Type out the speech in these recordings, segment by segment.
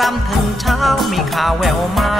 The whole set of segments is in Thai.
รำถึงเช้ามีข่าวแววมา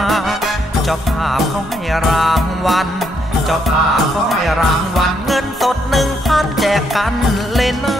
เจ้าภาพเขาให้รางวัล เจ้าภาพเขาให้รางวัลเงินสดหนึ่งพันแจกกันเลยนนา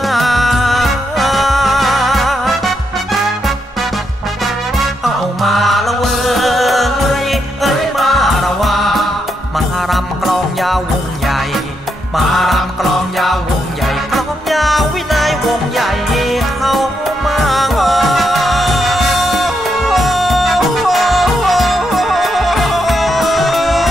เอามาละเว้ย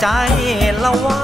ใจละว่า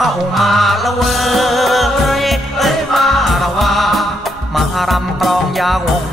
เอามาละเว้ยเอ้ยมาละว่า มารำกลองยาววง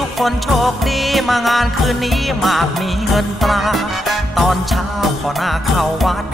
ทุกคนโชคดีมางานคืนนี้มากมีเงินตรา ตอนเช้าขอหน้าเข้าวัด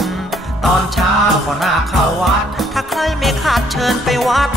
ตอนเช้าขอหน้าเข้าวัด ถ้าใครไม่ขาดเชิญไปวัด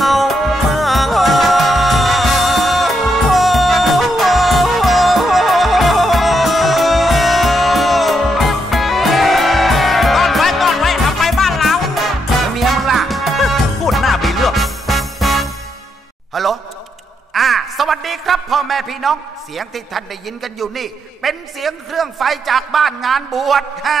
พ่อแม่พี่น้อง เสียงที่ท่านได้ยินกันอยู่นี่ เป็นเสียงเครื่องไฟจากบ้านงานบวชฮะ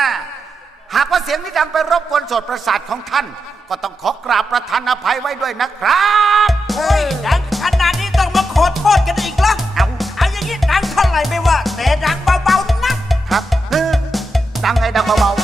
หากว่าเสียงนี้ดังไปรบกวนโสดประสาทของท่าน ก็ต้องขอกราบประทานอภัยไว้ด้วยนะครับเฮ้ยดังขนาดนี้ต้องมาขอโทษกันอีกเหรอเอาเอาอย่างนี้ดังเท่าไหร่ไม่ว่า แต่ดังเบาๆนะครับเออดังไงดังเบาๆ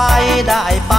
ฟได้ไป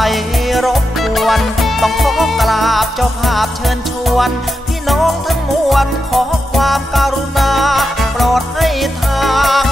รบกวน ต้องขอกราบเจ้าภาพเชิญชวน พี่น้องทั้งมวลขอความการุณา โปรดให้ทาง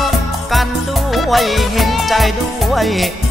กันด้วยเห็นใจด้วย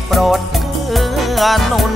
โปรดเกื้อหนุน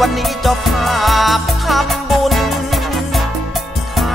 วันนี้เจ้าภาพทำบุญ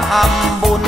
ทำบุญ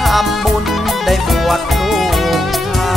ทำบุญได้บวชลูกชา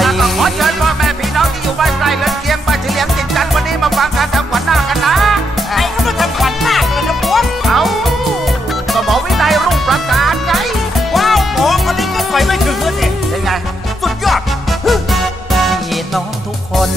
ยขอเชิญพ่อแม่ วางการทำขวัญหน้ากันนะไอ้ก็ต้องทำขวัญหน้าคเลยนะพวกเขาก็บอกวินัยรุ่งประการไง ว้าวหมอคนนี้ก็ใส่ไม่ถึงเลยสิเป็นไง สุดยอดพี่น้องทุกคน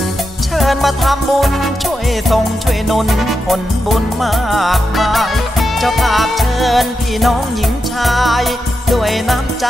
เชิญมาทำบุญ ช่วยส่งช่วยนุนผลบุญมากมายเจ้าภาพเชิญพี่น้องหญิงชาย ด้วยน้ำใจ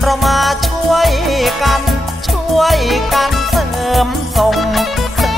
เรามาช่วยกัน ช่วยกันเสริมส่ง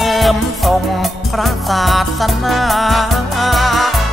ริมส่งพระศาสนา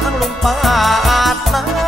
ทั้งลุงป้าอาจนา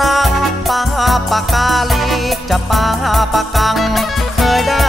กัลยางปาปากาลีจะปาปะกัง เคยได้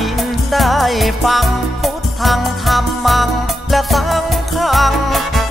ยินได้ฟัง พุทธังธรรมัง และสังฆัง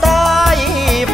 ได้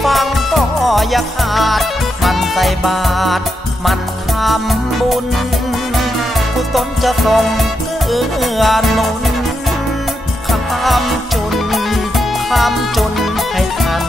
ฟังก็อย่าขาด มันใส่บาตรมันทำบุญกุศลจะส่งเกื้อหนุนคำจุนคำจุนให้ท่าน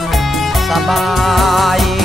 สบาย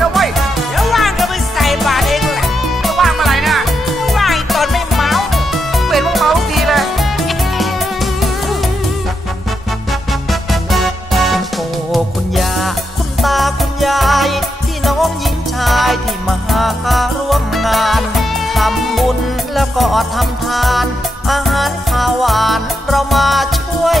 ก็ทำทาน อาหารข้าวหวานเรามาช่วย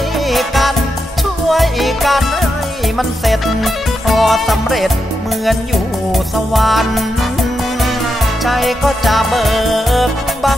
กัน ช่วยกันให้มันเสร็จ พอสำเร็จเหมือนอยู่สวรรค์ใจก็จะเบิกบา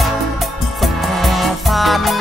นสุขสันต์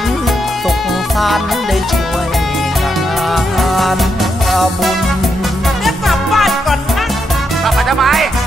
สุขสันต์ได้ช่วยงานบุญเดี๋ยวกลับบ้านก่อนนะกลับมาทำไมเอาขนม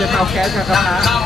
จะเตาแก๊สกับกระทะครับ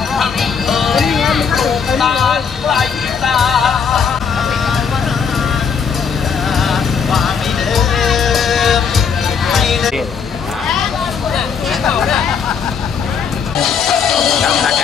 นักการผู้เกียรติ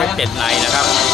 ไม่เป็นไรนะครับ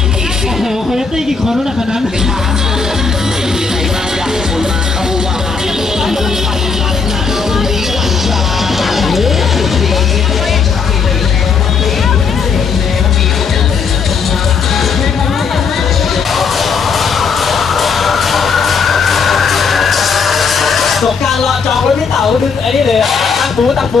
ปูตักปู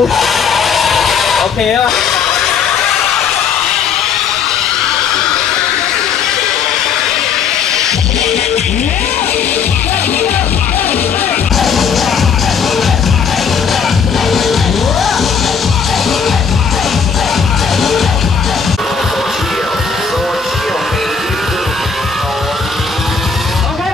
โอเคป่ะ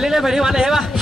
来来来陪你玩ที่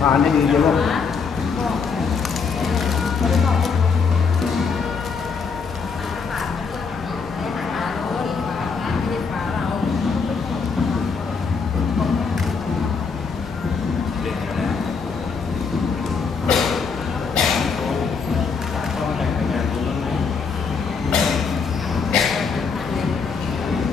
啊，那个一路。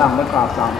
นั่งแล้กราบสาม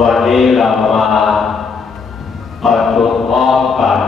วันนี้เรามาประชุมพร้อมกัน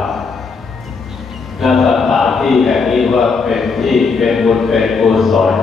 ณสถานที่แห่งนี้ว่าเป็นที่เป็นบุญเป็นกุศล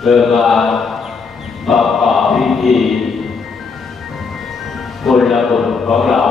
เพื่อมาประกอบพิธีบุญญาบุญของเรา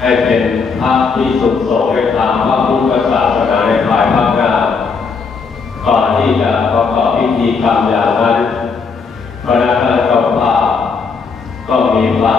ให้เป็นภาพที่สุขสงในทางพระพุทธศาสนาในภายภาคหน้าก่อนที่จะประกอบพิธีกรรมอย่างนั้นพระนักการ ก็มีความ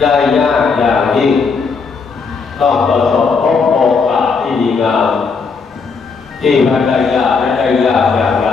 ได้ยากอย่างยิ่งต้องประสบพบโอกาสที่ดีงามที่มันได้ยากและได้ยากอย่างไร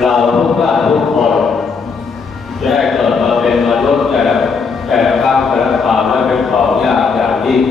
เราทุกท่านทุกคนจะได้เกิดมาเป็นมนุษย์แต่แต่ละครั้งแต่ละคราวนั้นเป็นของยากอย่างยิ่ง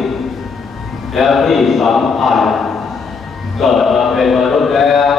แล้วที่สำคัญเกิดมาเป็นมนุษย์แล้ว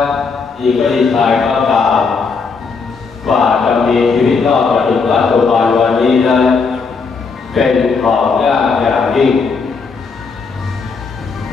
อีกไม่ตายก็ตามกว่าจะมีชีวิตรอดมาถึงปัจจุบันวัน อบยากอย่างยิ่ง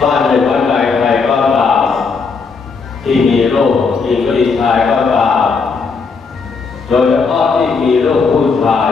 บ้านในวันใดใครก็ตามที่มีลูกหญิงหรือชายก็ตามโดยเฉพาะที่มีลูกผู้ชาย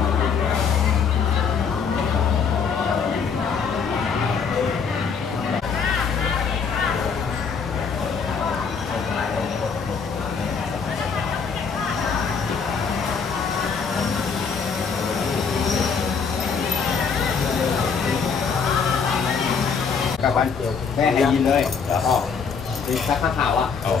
ซักข้าขาวอะออก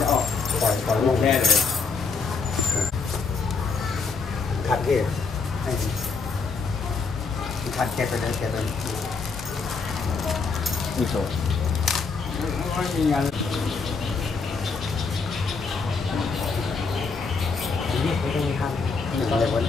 จะออกปล่อยปล่อยลูกแม่เลยขัดเทศให้ขัดเก็บไปเลยเก็บไปอุโสไม่มีงานนี่ไม่ต้องมีครับไม่ต้องเลยวัน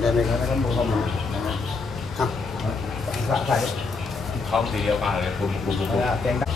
ได้ไหมครับท่านผู้ชมครับสักใส่ท้องสีเดียวกันเลยปุ๊บปุ๊บปุ๊บแกงได้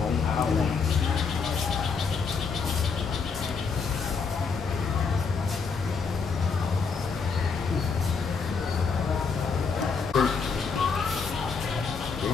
ผมเอา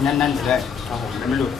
นั่นๆไปเลยครับผม ไม่หลุด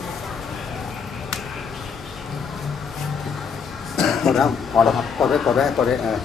กดแล้วพอแล้วครับกดได้กดได้กดได้เออ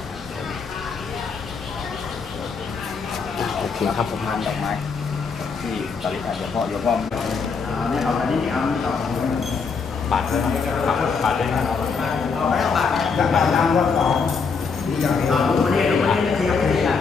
โอเคครับผมงานดอกไม้ที่ตลิดเดี๋ยวพ่อเดี๋ยวพ่อนี่เอาอันนี้เอาเอาปัดเลยครับปัดเลยครับจากบ้านน้ำวัดสองนี่อย่างนี้เอา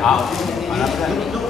เอานะโ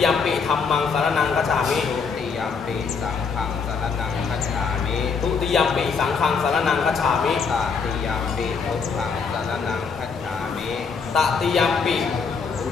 ทุติยมปิธรรมังสารนังคัจฉามิทุติยมปิสังฆังสารนังคัจฉามิทุติยมปิสังฆังสารนังคัจฉามิตติยมปิพุทธังสารนังคัจฉามิตติยมปิ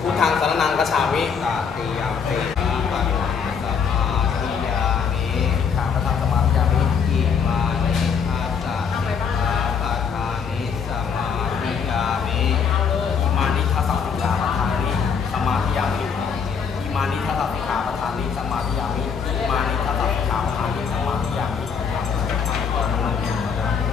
พุทธังสารนังคัจฉามิตติยมปิ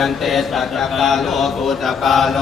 ยันเตสัจกาโลกุตกาโล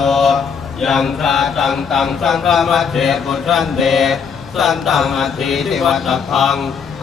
ยังคาตังตังสังฆมัจเจปุชันเตสันตังนาทีทิวัตพัง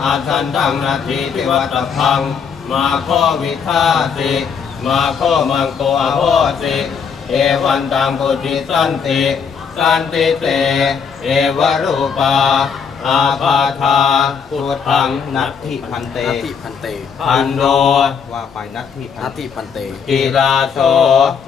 อาชันตังนาทีทิวัตพัง มาโควิทาสิมาโคมังโกอโหสิเอวันตังปุจิสันติ สันติเตเอวรูปา อาปาทาพุทธังนัตถิพันเตนัตติพันเต พันโนว่าไปนัตตินัตติพันเตกีฬาโส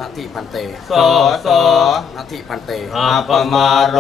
นัตติพันเตโสโสนัตติพันเตอาปมาโร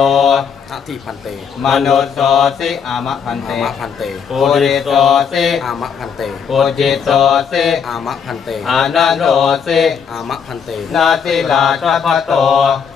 นัตติพันเต มโนโสสิอามะพันเตอามะพันเตปุริโสสิอามะพันเตปุจิโสสิอามะพันเตอานาโนสิอามะพันเต นาสิลาชพโต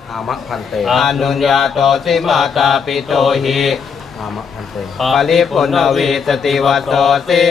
อามะพันเตอานุญญาโตสิมาตาปิโตหิ อามะพันเตปริปุณเวสติวัสโสสิ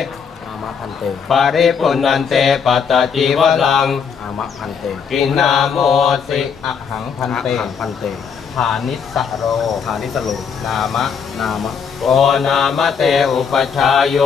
อามะพันเตปริปุณันเตปัตตจีวลังอามะพันเตกินนาโมสิอะหังพันเตอะหังพันเตฐานิสโรฐานิสโลนามะนามะโอนามะเตอุปชายโย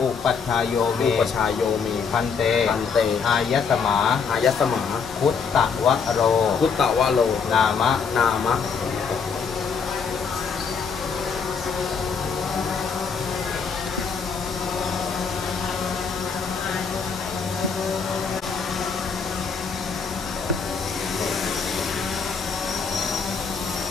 อุปชายโยเมรูปชายโยมีพันเตพันเตอายสมาอายสมาพุทตวะโรพุตตะวะโลนามะนามะ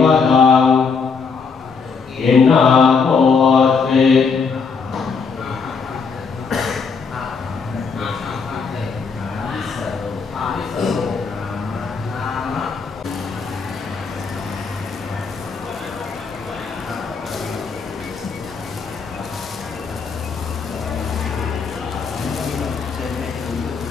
วะลังอินาโม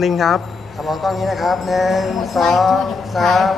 เสร็จแล้วมองภาพนิ่งครับมองกล้องนี้นะครับหนึ่งสองสาม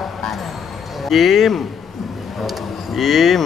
ยิ้ม ยิ้ม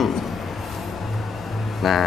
น่า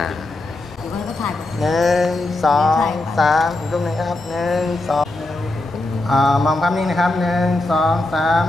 เดี๋ยวมันก็ถ่ายแบบหนึ่งสองสามอีกรูปหนึ่งครับหนึ่งสองอ่ามองภาพนิ่งนะครับหนึ่งสองสาม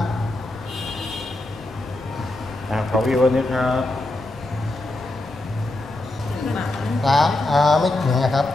อ่าขอวิวนี้ครับสามอ่าไม่ถึงนะครับ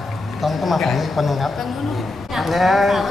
ต้องต้องมาฝั่งนี้คนหนึ่งครับ ตรงนู้นหนึ่ง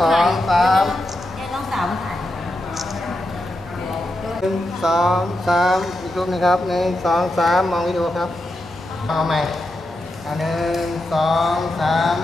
สองสาม เนี่ยน้องสาวมาถ่ายหนึ่งสองสามอีกรูปหนึงครับหนึ่งสองสามมองวิดีโอครับเอาใหม่อะหนึ่งสองสาม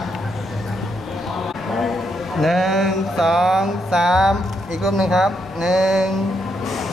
หนึ่งสองสามอีกรูปหนึ่งครับหนึ่ง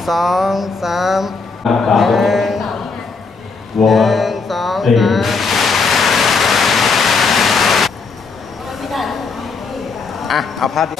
สองสามหนึ่งหนึ่งสองสาม อะ เอาภาพดิ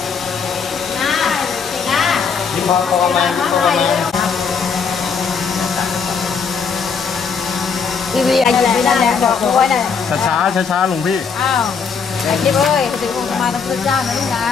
ยิ้มพอพอมาพอประมาทีวีอะไรนั่นแหละบอกเขาไว้น่ะช้าช้าช้าช้าหลวงพี่ อ้าวไอ้คิดเอ้ยถึงองค์มาต้องพึ่งเจ้านะลูกนะ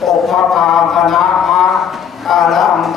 โอภาพาคณะมะกา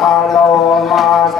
ลังกาโลมาเส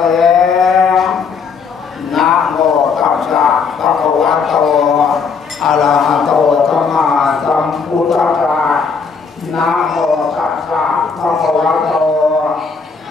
นะโมตัสสะภะคะวะโตอะระหะโตสัมมาสัมพุทธัสสะนะโมตัสสะภะคะวะโต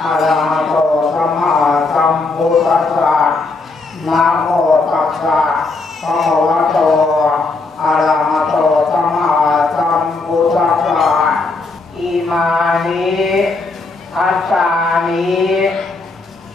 อะระหะโตสัมมาสัมพุทธัสสะนะโมตัสสะภะคะวะโตอะระหะโตสัมมาสัมพุทธัสสะ อิมานิอัสสานิ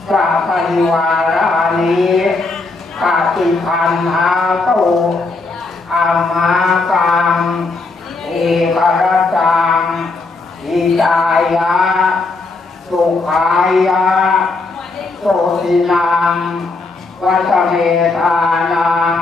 สัพพนิวารานิกาติพันหาตุอามากังเอกรตังอิตายะสุขายะโสตินังวัชเมธานัง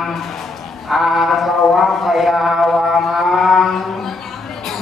อาสวัคยาวัง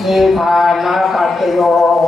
นิพพานะปัจจโยโห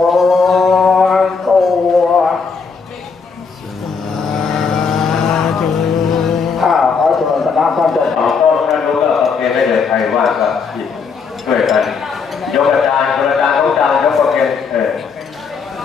ตุข้าขอเชิญคณะท่านเจ้า สองต้นกันรู้ก็โอเคไม่เหลือใครว่าก็หยิบช่วยกัน ยกอาจารย์คนอาจารย์ของอาจารย์ยกโอเคเออ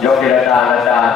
ยกทีละอาจารย์อาจารย์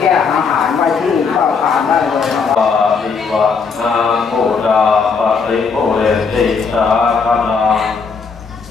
แยกอาหารไว้ที่ข้าวทานได้เลยนะครับ ปาติวะนาโมดาปะริโภเรติสาคนา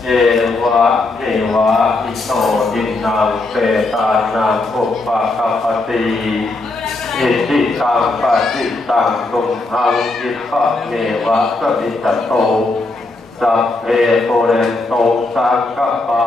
เอวะเทวะอิโตินังเปตานังอุปะคปติอิทิตังปฏิตังตุมหังอิทะเมวะสมิจโตสัพเพโปเรนโตสังกปา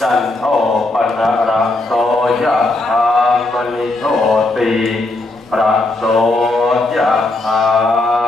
จันโทปนะระโสยะธามณิโชติประโสยะธา